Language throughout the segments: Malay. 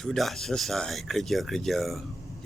Sudah selesai kerja-kerja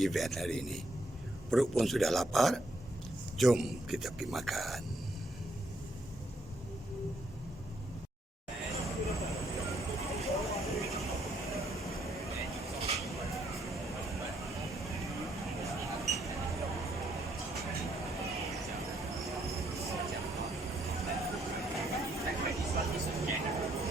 event hari ini. Perut pun sudah lapar. Jom kita pergi makan.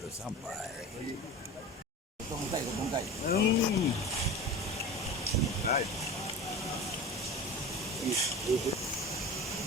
Banyak yang belum sampai. Hmm.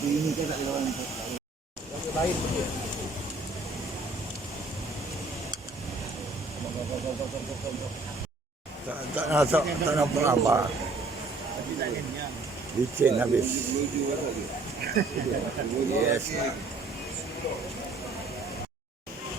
Ini kan tak ada orang lain pun dia. Tak, tak, nak, tak, tak nampak nampak. Licin habis. Yes.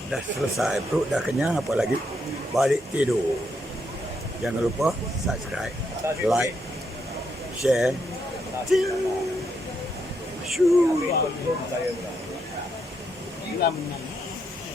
Dah selesai. Perut dah kenyang. Apa lagi? Balik tidur. Jangan lupa subscribe, like, share. Ting. Shoo.